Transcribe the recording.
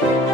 ます